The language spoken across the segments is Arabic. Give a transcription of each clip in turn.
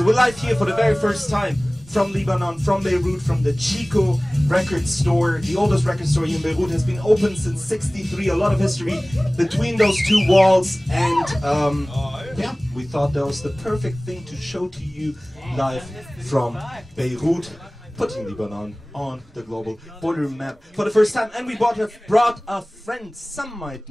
So we're live here for the very first time from Lebanon, from Beirut, from the Chico record store. The oldest record store in Beirut has been open since 63, a lot of history between those two walls. And um, yeah, we thought that was the perfect thing to show to you live from Beirut. Putting Lebanon on the global border map for the first time. And we brought a, brought a friend. Some might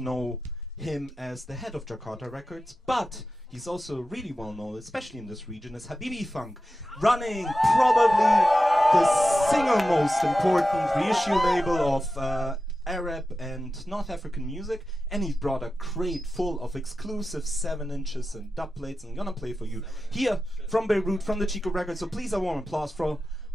know him as the head of Jakarta Records, but he's also really well known, especially in this region, as Habibi Funk, running probably the single most important reissue label of uh, Arab and North African music, and he's brought a crate full of exclusive 7 inches and dub plates, and I'm gonna play for you here from Beirut, from the Chico Records. So please a warm applause for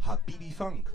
Habibi Funk.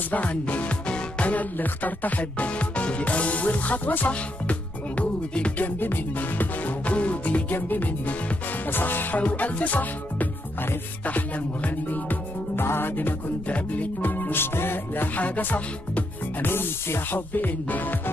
غصب عني. أنا اللي اخترت أحبك. ودي أول خطوة صح. وجودك جنب مني. وجودي جنب مني. صح وألف صح. عرفت احلم واغني بعد ما كنت قبلك مشتاق لحاجه صح. أمنت يا حب إني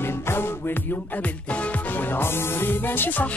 من أول يوم قابلتك. والعمر ماشي صح.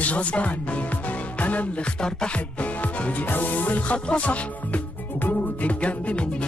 مش غصب عني. أنا اللي اخترت أحبك. ودي أول خطوة صح. وجودك جنب مني.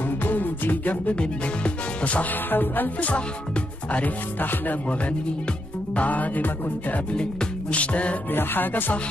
وجودي جنب منك. ده صح وألف صح. عرفت احلم وأغني. بعد ما كنت قبلك مشتاق يا حاجة صح.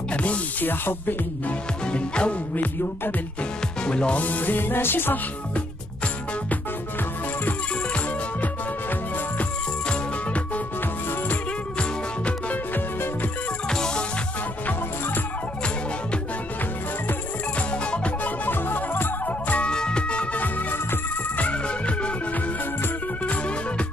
أمنت يا حب إني من أول يوم قابلتك. والعمر ماشي صح.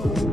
Oh.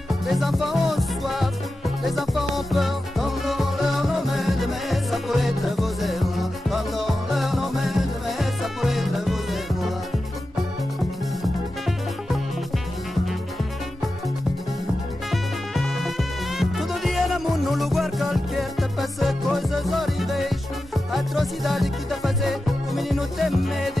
Medo,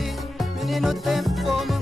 menino tem fome,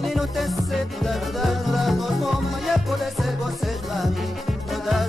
menino tem sede. Dá, não dá, nós vamos, amanhã pode ser vocês, dá,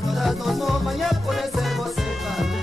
não dá, nós vamos, amanhã pode ser vocês, mami.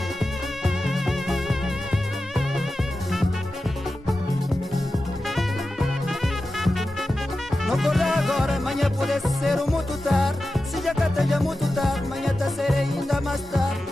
Não acordar agora, amanhã pode ser um muito tarde. Se já cá esteja muito tarde, amanhã tá ser ainda mais tarde.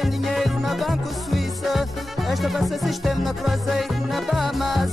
Tem dinheiro na banco suíça. Esta vai ser sistema na Cruzeiro, na Bahamas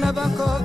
Na Bangkok,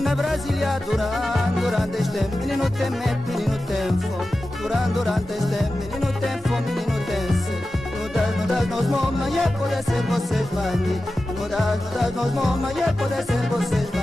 na Brasília Durante, durante este tempo. Menino tem medo, menino tem fome. Durante, durante este tempo. Menino tem fome, menino tem sede. No das, no das, nós mãos, amanhã pode ser vocês, mani No das, no das, nós mãos, amanhã pode ser vocês, mani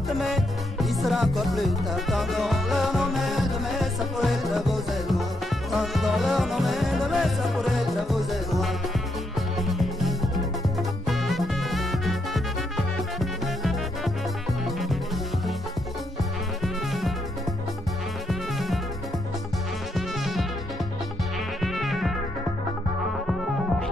t'aimer, il sera encore plus.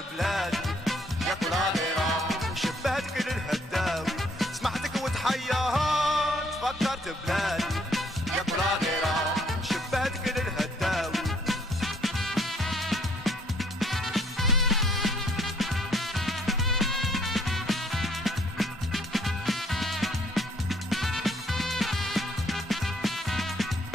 بلاد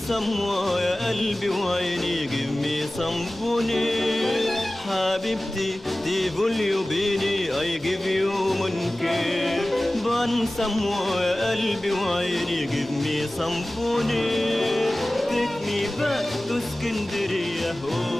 مسموى يا قلبي وعيني جمي صنفوني. حبيبتي دي بوليو بيني اي جيف يو منكر بنسى يا قلبي وعيني تكني باك تو اسكندريه هو.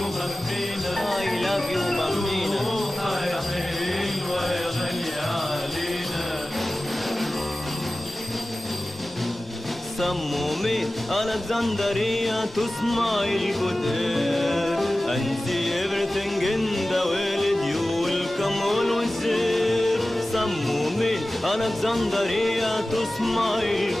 Alexandria to smile good there and see everything in the world you will come always there. سموا من Alexandria to smile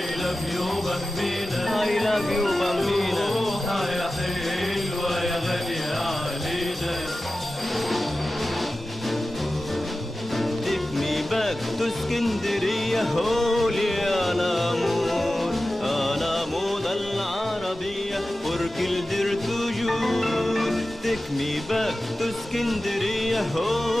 اسكندرية هو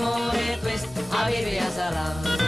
amore questo a vivere a salam.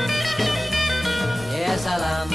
E a salam.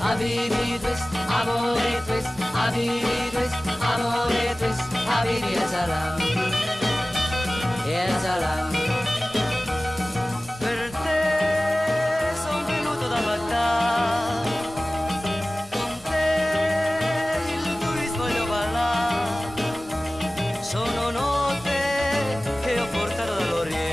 A questo amore questo a vivere questo amore questo a vivere a salam.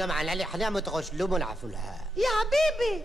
إحنا معنا اللي حنا متغشلو ونعفولها يا حبيبي!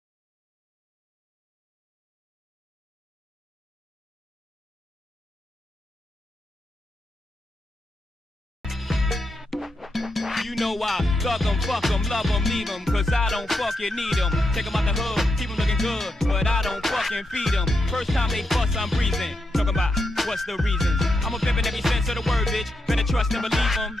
You know I thug 'em, fuck 'em, love 'em, leave 'em, cause I don't fucking need 'em. Take 'em out the hood, keep 'em looking good, but I don't fucking feed 'em. First time they fuss, I'm breezing. Talking about what's the reasons. I'm a pimp in every sense of the word, bitch. Better trust and believe 'em.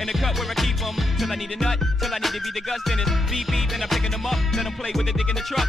In the cut where I keep 'em, till I need a nut, till I need to be the guts, then it's beep beep, and I'm picking 'em up, let 'em play with the dick in the truck.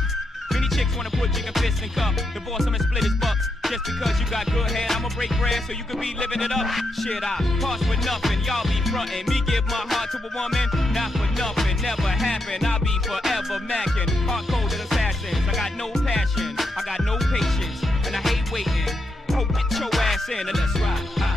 Many chicks wanna put chicken in cup, divorce 'em and split his bucks. Just because you got good head, I'ma break bread so you could be living it up. Shit, I pass with nothing, y'all be frontin'. Me give my heart to a woman, not for nothing, never happen. I'll be forever macking, hard coded assassins. I got no passion, I got no patience, and I hate waiting. Hope get your ass in and let's ride.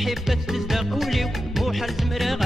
المحبة تزدق وليو موحل زمرة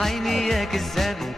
بعيني يا كذابة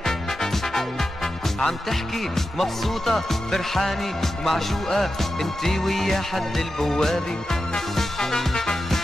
عم تحكي مبسوطة فرحانة ومعشوقة انت ويا حد البوابة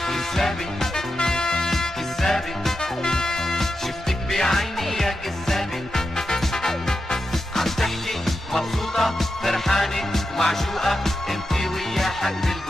كذابة كذابة شفتك بعيني يا كذابة عم تحكي مبسوطة فرحانة ومعشوقة انت ويا حد البوابة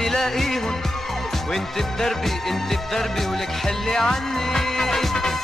بدي لاقيهم وانت بدربي انت بدربي ولك حلي عني.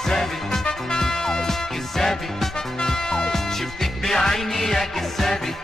كذابة كذابة شفتك بعيني يا كذابة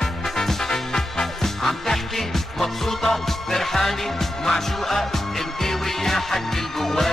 عم تحكي مبسوطة فرحانة ومعشوقة انت ويا حد البوابة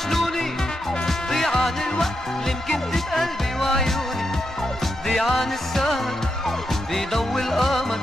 مجنوني ضيعان الوقت اللي بقلبي وعيوني. ضيعان السهر بيضوي القمر.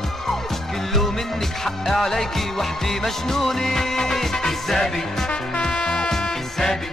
كله منك حق عليكي وحدي مجنوني. كذابة كذابة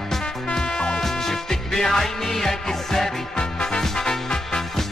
شفتك بعيني يا كذابة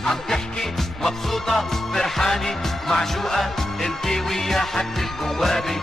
عم تحكي مبسوطة فرحانة معشوقة انت ويا حد البوابة.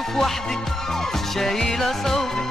بشوف وحدك شايلة صوبي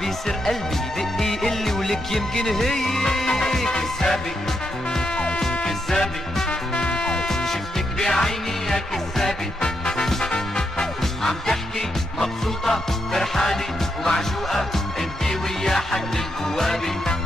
بيصير قلبي يدق يقلي ولك يمكن هي كذابة كذابة شفتك بعيني يا كذابة عم تحكي مبسوطة فرحانة ومعشوقة انت ويا حد البوابة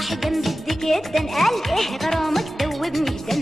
وصاحي جنب الديك يدا قال إيه؟ غرامك دوبني دمك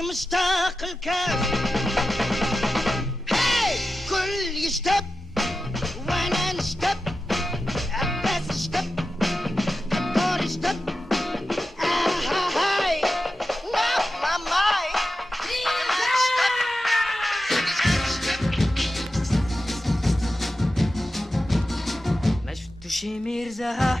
شي ميرزا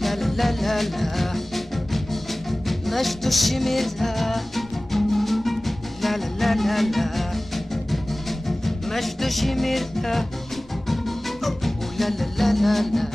لا لا لا لا مشتوشی میرزه. لا لا لا لا لا. مشتوشی میرزه. لا لا لا لا لا.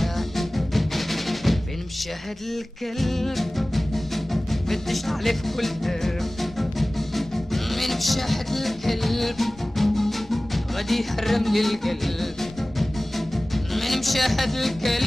مشى هاد الكلب بديش نعلي في كل درب. من هاد الكلب غادي يحرم لي القلب شهد الكل.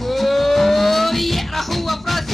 ويقرا هو براسي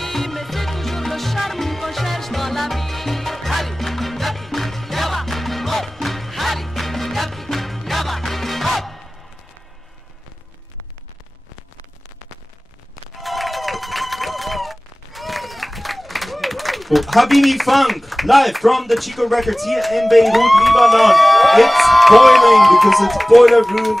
Habibi Funk, live from the Chico Records here in Beirut, Lebanon. It's boiling because it's boiler room,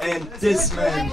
and this man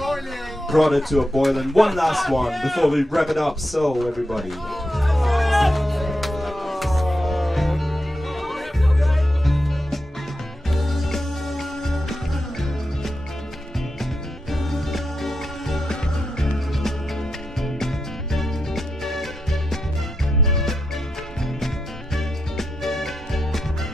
brought it to a boil. And one last one before we wrap it up. So, everybody.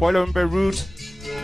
Boiler in Beirut.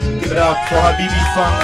Give it up for Habibi Funk.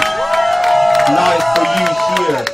Live for you here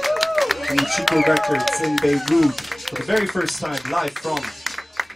in Chico Records in Beirut for the very first time, live from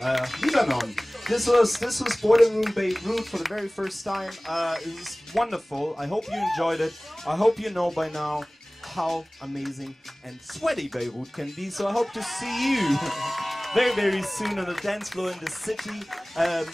uh, Lebanon. This was this was Boiler Room Beirut for the very first time. Uh, it was wonderful. I hope you enjoyed it. I hope you know by now how amazing and sweaty Beirut can be. So I hope to see you very very soon on the dance floor in the city. Um,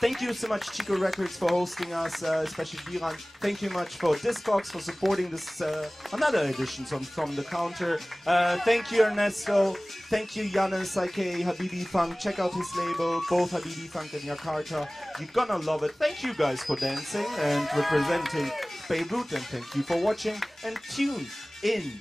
Thank you so much, Chico Records, for hosting us, uh, especially Viran. Thank you much for Discogs for supporting this uh, another edition from, from the counter. Uh, thank you, Ernesto. Thank you, Yanis, aka Habibi Funk. Check out his label, both Habibi Funk and Jakarta. You're gonna love it. Thank you guys for dancing and representing Beirut, and thank you for watching. And tune in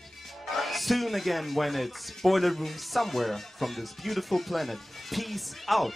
soon again when it's Boiler Room somewhere from this beautiful planet. Peace out.